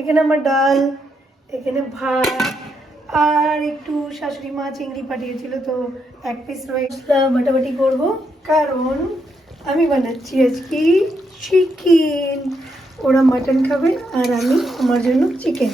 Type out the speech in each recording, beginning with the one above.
এখানে আমার ডাল, এখানে ভাত, আর একটু শাশুড়ি মা চিংড়ি পাঠিয়েছিল, তো এক পিস রয়েছে। বাটাবাটি করব, কারণ আমি বানাচ্ছি আজকে চিকেন ওরা মাটন খাবে আর আমি আমার জন্য চিকেন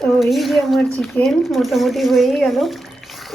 তো এই যে আমার চিকেন মোটামুটি হয়েই গেল।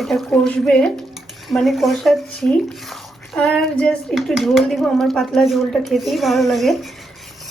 এটা কষবে মানে কষাচ্ছি। আর জাস্ট একটু ঝোল দিব, আমার পাতলা ঝোলটা খেতেই ভালো লাগে।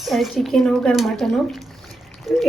তাই চিকেন হোক আর মাটন হোক।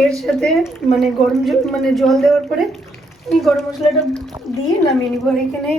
এর সাথে মানে গরম জল মানে জল দেওয়ার পরে এই গরম মশলাটা দিয়ে নামিয়ে নিব। আর এখানে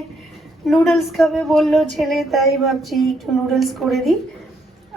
নুডলস খাবে বলল ছেলে, তাই ভাবছি একটু নুডলস করে দিই।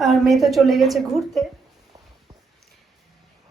আর মেয়ে তো চলে গেছে ঘুরতে।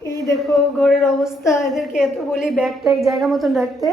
এই দেখো ঘরের অবস্থা, এদেরকে এত বলি ব্যাগ ট্যাগ জায়গা মতন রাখতে,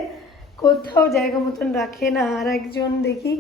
কোথাও জায়গা মতন রাখে না। আর একজন দেখি,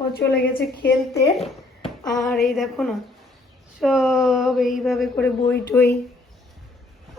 ও চলে গেছে খেলতে। আর এই দেখো না, সব এইভাবে করে বই টই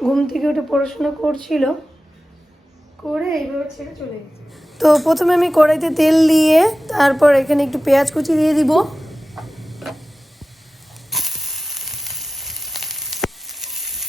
ঘুম থেকে উঠে পড়াশোনা করছিল, করে এইভাবে ছেড়ে চলে গেছে। তো প্রথমে আমি কড়াইতে তেল দিয়ে তারপর এখানে একটু পেঁয়াজ কুচি দিয়ে দিব।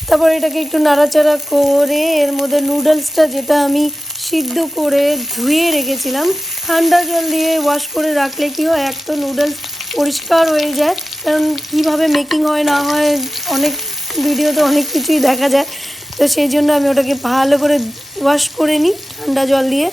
তারপর এটাকে একটু নাড়াচাড়া করে এর মধ্যে নুডলসটা যেটা আমি সিদ্ধ করে ধুয়ে রেখেছিলাম, ঠান্ডা জল দিয়ে ওয়াশ করে রাখলে কি হয়, এক তো নুডলস পরিষ্কার হয়ে যায়। কারণ কীভাবে মেকিং হয় না হয় অনেক ভিডিওতে অনেক কিছুই দেখা যায়। তো সেই জন্য আমি ওটাকে ভালো করে ওয়াশ করে নিই ঠান্ডা জল দিয়ে।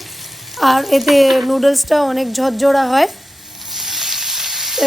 আর এতে নুডলসটা অনেক ঝরঝরা হয়।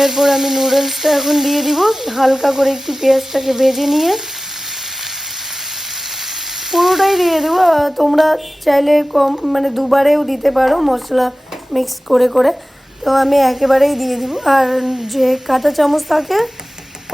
এরপর আমি নুডলসটা এখন দিয়ে দিব। হালকা করে একটু পেঁয়াজটাকে ভেজে নিয়ে। পুরোটাই দিয়ে দেবো। তোমরা চাইলে কম মানে দুবারেও দিতে পারো মশলা মিক্স করে করে। তো আমি একেবারেই দিয়ে দিব। আর যে কাঁটা চামচ থাকে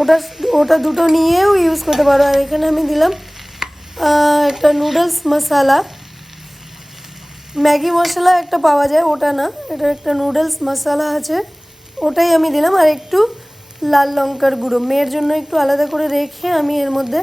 ওটা ওটা দুটো নিয়েও ইউজ করতে পারো। আর এখানে আমি দিলাম একটা নুডলস মশালা ম্যাগি মশলা একটা পাওয়া যায়, ওটা না এটা একটা নুডলস মশালা আছে। ওটাই আমি দিলাম, আর একটু লাল লঙ্কার গুঁড়ো। মেয়ের জন্য একটু আলাদা করে রেখে আমি এর মধ্যে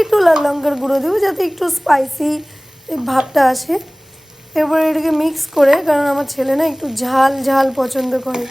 একটু লাল লঙ্কার গুঁড়ো দেবো, যাতে একটু স্পাইসি ভাবটা আসে। এরপরে এটাকে মিক্স করে, কারণ আমার ছেলে না একটু ঝাল ঝাল পছন্দ করে।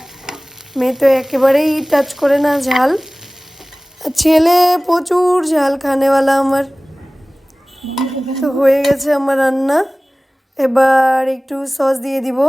মেয়ে তো একেবারেই টাচ করে না ঝাল। ছেলে প্রচুর ঝাল খানেওয়ালা আমার। তো হয়ে গেছে আমার রান্না। এবার একটু সস দিয়ে দিব।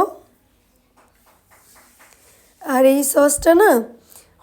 আর এই সসটা না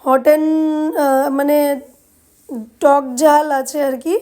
হট মানে টক ঝাল আছে আর কি।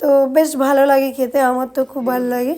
তো বেশ ভালো লাগে খেতে, আমার তো খুব ভালো লাগে।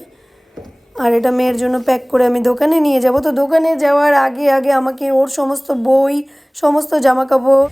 আর এটা মেয়ের জন্য প্যাক করে আমি দোকানে নিয়ে যাব। তো দোকানে যাওয়ার আগে আগে আমাকে ওর সমস্ত বই, সমস্ত জামা কাপড়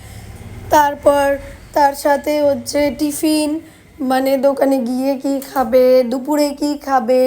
তারপর তার সাথে হচ্ছে টিফিন মানে দোকানে গিয়ে কি খাবে দুপুরে কি খাবে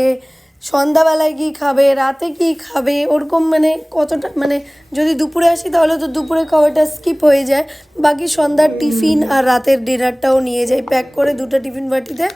সন্ধ্যাবেলায় কি খাবে রাতে কি খাবে ওরকম মানে কতটা মানে যদি দুপুরে আসি তাহলে তো দুপুরে খাওয়াটা স্কিপ হয়ে যায়। বাকি সন্ধ্যার টিফিন আর রাতের ডিনারটাও নিয়ে যাই প্যাক করে দুটো টিফিন বাটিতে।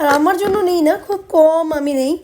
আর আমার জন্য নেই না খুব কম আমি নেই।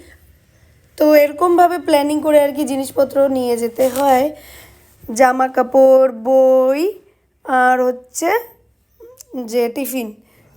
তো এরকমভাবে প্ল্যানিং করে আর কি জিনিসপত্র নিয়ে যেতে হয়। জামা কাপড় বই আর হচ্ছে যে টিফিন,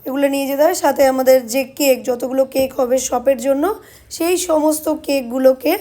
এগুলো নিয়ে যেতে হয়। সাথে আমাদের যে কেক, যতগুলো কেক হবে শপের জন্য, সেই সমস্ত কেকগুলোকে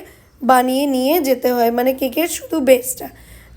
বানিয়ে নিয়ে যেতে হয়। মানে কেকের শুধু বেসটা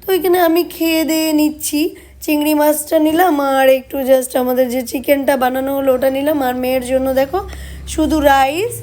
তো এখানে আমি খেয়ে দিয়ে নিচ্ছি। চিংড়ি মাছটা নিলাম আর একটু জাস্ট আমাদের যে চিকেনটা বানানো হলো, ওটা নিলাম। আর মেয়ের জন্য দেখো, শুধু রাইস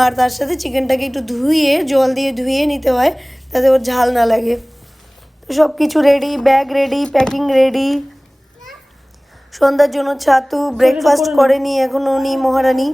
আর তার সাথে চিকেনটাকে একটু ধুয়ে, জল দিয়ে ধুয়ে নিতে হয়। তাতে ওর ঝাল না লাগে। তো সব কিছু ready bag ready packing ready সন্ধ্যার জন্য ছাতু ব্রেকফাস্ট করেনি এখনও উনি মহারানী।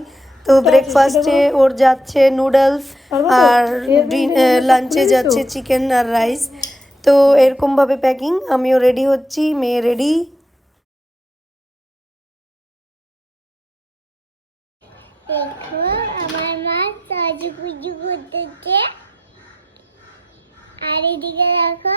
তো ব্রেকফাস্টে ওর যাচ্ছে নুডলস আর লাঞ্চে যাচ্ছে চিকেন আর রাইস তো এরকমভাবে প্যাকিং আমিও রেডি হচ্ছি মেয়ে রেডি দেখো আমার মা সাজুগুজু করতেছে। আর এদিকে দেখো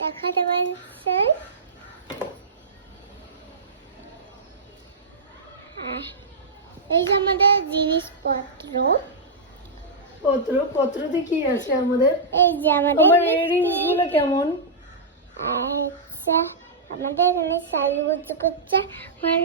দেখো তোমার এই যে আমাদের জিনিসপত্র। পত্র পত্রতে কি আছে আমাদের? এই যে আমাদের আমার ইয়ারিংসগুলো কেমন? আচ্ছা আমাদের এখানে সাজুগুজু করছে আমার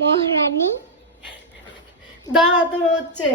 মহারানী। দাঁড়া তোর হচ্ছে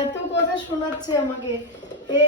এত কথা শোনাচ্ছে আমাকে। এ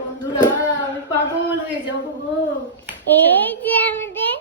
বন্ধুরা আমি পাগল হয়ে যাব গো। এই যে আমাদের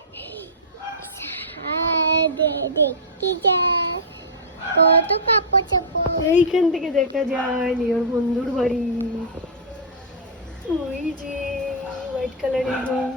দেখতে যা। কত কাপড় চাপড় এইখান থেকে দেখা যায় লিওর বন্ধুর বাড়ি। ওই যে হোয়াইট কালারের রুম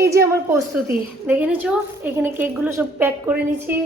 এই যে আমার প্রস্তুতি দেখে নিছো এখানে কেকগুলো সব প্যাক করে নিচ্ছি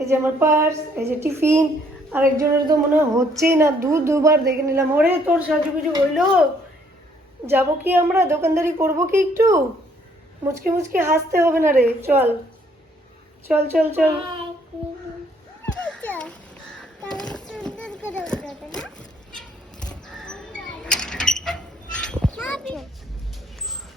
এই যে আমার পার্স এই যে টিফিন আর একজনের তো মনে হয় হচ্ছেই না দু দুবার দেখে নিলাম। ওরে তোর সাজু কিছু হইল? যাব কি আমরা? দোকানদারি করব কি একটু? মুচকে মুচকে হাসতে হবে না রে চল। চল চল চল সুন্দর করে উঠাবে না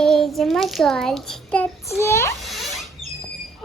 এই যে মা জল ছিটাচ্ছে।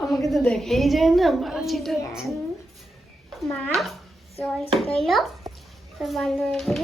আমাকে তো দেখেই যায় না মাছিটা মা জল ছিটাইলো তো ভালো হয়ে গেল?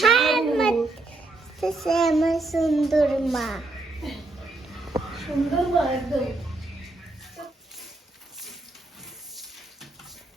হ্যাঁ মা আমার সুন্দর মা। সুন্দর মা একদম।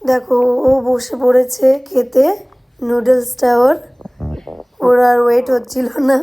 দেখো ও বসে পড়েছে খেতে নুডলসটা ওর। ওর আর ওয়েট হচ্ছিল না।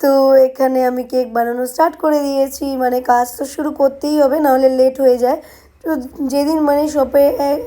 তো এখানে আমি কেক বানানো স্টার্ট করে দিয়েছি। মানে কাজ তো শুরু করতেই হবে, নাহলে লেট হয়ে যায়। তো যেদিন মানে শপে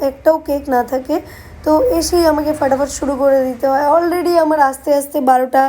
একটাও কেক না থাকে, তো এসেই আমাকে ফাটাফাট শুরু করে দিতে হয়। অলরেডি আমার আস্তে আস্তে বারোটা,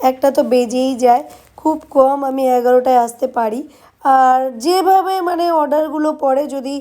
একটা তো বেজেই যায়। খুব কম আমি এগারোটায় আসতে পারি। আর যেভাবে মানে অর্ডারগুলো পড়ে, যদি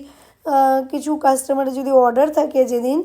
কিছু কাস্টমারের যদি অর্ডার থাকে যেদিন,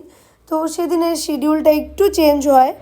তো সেদিনের শিডিউলটা একটু চেঞ্জ হয়।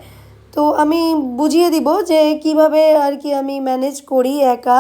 তো আমি বুঝিয়ে দিব যে কীভাবে আর কি আমি ম্যানেজ করি একা।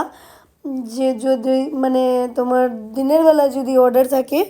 যে যদি মানে তোমার দিনের বেলা যদি অর্ডার থাকে,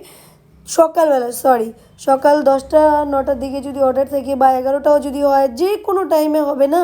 সকালবেলা সরি সকাল দশটা, নটার দিকে যদি অর্ডার থাকে বা এগারোটাও যদি হয়, যে কোনো টাইমে হবে না,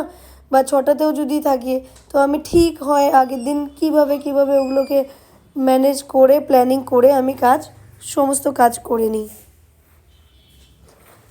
বা ছটাতেও যদি থাকে, তো আমি ঠিক হয় আগের দিন কীভাবে কীভাবে ওগুলোকে ম্যানেজ করে প্ল্যানিং করে আমি কাজ, সমস্ত কাজ করে নিই।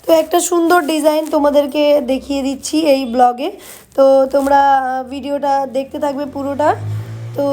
তো একটা সুন্দর ডিজাইন তোমাদেরকে দেখিয়ে দিচ্ছি এই ব্লগে। তো তোমরা ভিডিওটা দেখতে থাকবে পুরোটা। তো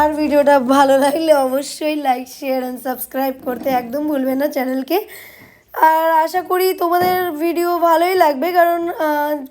আর ভিডিওটা ভালো লাগলে অবশ্যই লাইক শেয়ার অ্যান্ড সাবস্ক্রাইব করতে একদম ভুলবে না চ্যানেলকে। আর আশা করি তোমাদের ভিডিও ভালোই লাগবে কারণ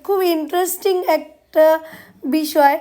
খুব ইন্টারেস্টিং একটা বিষয়।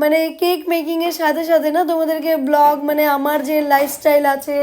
মানে কেক মেকিংয়ের সাথে সাথে না তোমাদেরকে ব্লগ মানে আমার যে লাইফস্টাইল আছে,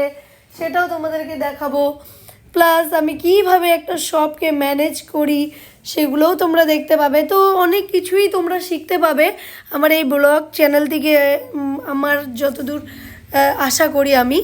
সেটাও তোমাদেরকে দেখাবো। প্লাস আমি কীভাবে একটা শপকে ম্যানেজ করি, সেগুলোও তোমরা দেখতে পাবে। তো অনেক কিছুই তোমরা শিখতে পাবে আমার এই ব্লগ চ্যানেল থেকে আমার যতদূর আশা করি আমি।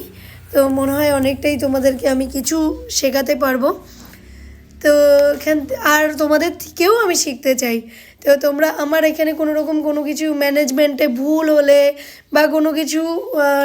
তো মনে হয় অনেকটাই তোমাদেরকে আমি কিছু শেখাতে পারব। তো এখান আর তোমাদের থেকেও আমি শিখতে চাই। তো তোমরা আমার এখানে কোনো রকম কোনো কিছু ম্যানেজমেন্টে ভুল হলে বা কোনো কিছু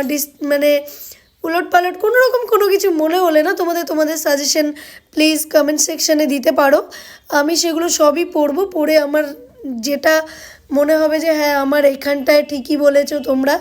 ডিস মানে উলট পালট কোনো রকম কোনো কিছু মনে হলে না তোমাদের তোমাদের সাজেশন প্লিজ কমেন্ট সেকশানে দিতে পারো। আমি সেগুলো সবই পড়ব, পড়ে আমার যেটা মনে হবে যে হ্যাঁ আমার এখানটায় ঠিকই বলেছ তোমরা,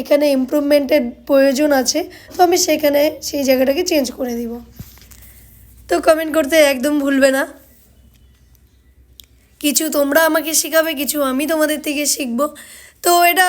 এখানে ইমপ্রুভমেন্টের প্রয়োজন আছে, তো আমি সেখানে সেই জায়গাটাকে চেঞ্জ করে দিব। তো কমেন্ট করতে একদম ভুলবে না। কিছু তোমরা আমাকে শেখাবে, কিছু আমি তোমাদের থেকে শিখব। তো এটা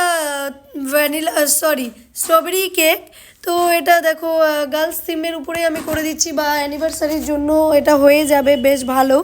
ভ্যানিলা সরি স্ট্রবেরি কেক তো এটা দেখো গার্লস থিমের উপরেই আমি করে দিচ্ছি বা অ্যানিভার্সারির জন্য এটা হয়ে যাবে, বেশ ভালো।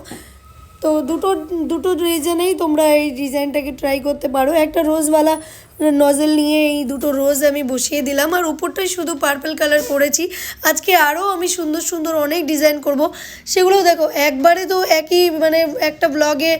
তো দুটো দুটো রিজনেই তোমরা এই ডিজাইনটাকে ট্রাই করতে পারো। একটা রোজওয়ালা নজেল নিয়ে এই দুটো রোজ আমি বসিয়ে দিলাম, আর উপরটাই শুধু পার্পল কালার করেছি। আজকে আরও আমি সুন্দর সুন্দর অনেক ডিজাইন করব। সেগুলোও দেখো, একবারে তো একই মানে একটা ব্লগে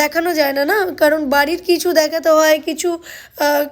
দেখানো যায় না না? কারণ বাড়ির কিছু দেখাতে হয়, কিছু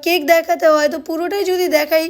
কেক দেখাতে হয়, তো পুরোটাই যদি দেখাই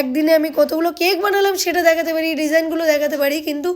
একদিনে আমি কতগুলো কেক বানালাম সেটা দেখাতে পারি, ডিজাইনগুলো দেখাতে পারি, কিন্তু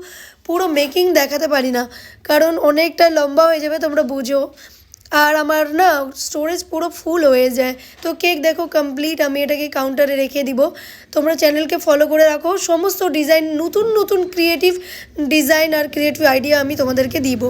পুরো মেকিং দেখাতে পারি না। কারণ অনেকটা লম্বা হয়ে যাবে, তোমরা বুঝো। আর আমার না স্টোরেজ পুরো ফুল হয়ে যায়। তো কেক দেখো কমপ্লিট আমি এটাকে কাউন্টারে রেখে দিব। তোমরা চ্যানেলকে ফলো করে রাখো। সমস্ত ডিজাইন নতুন নতুন ক্রিয়েটিভ ডিজাইন আর ক্রিয়েটিভ আইডিয়া আমি তোমাদেরকে দিব।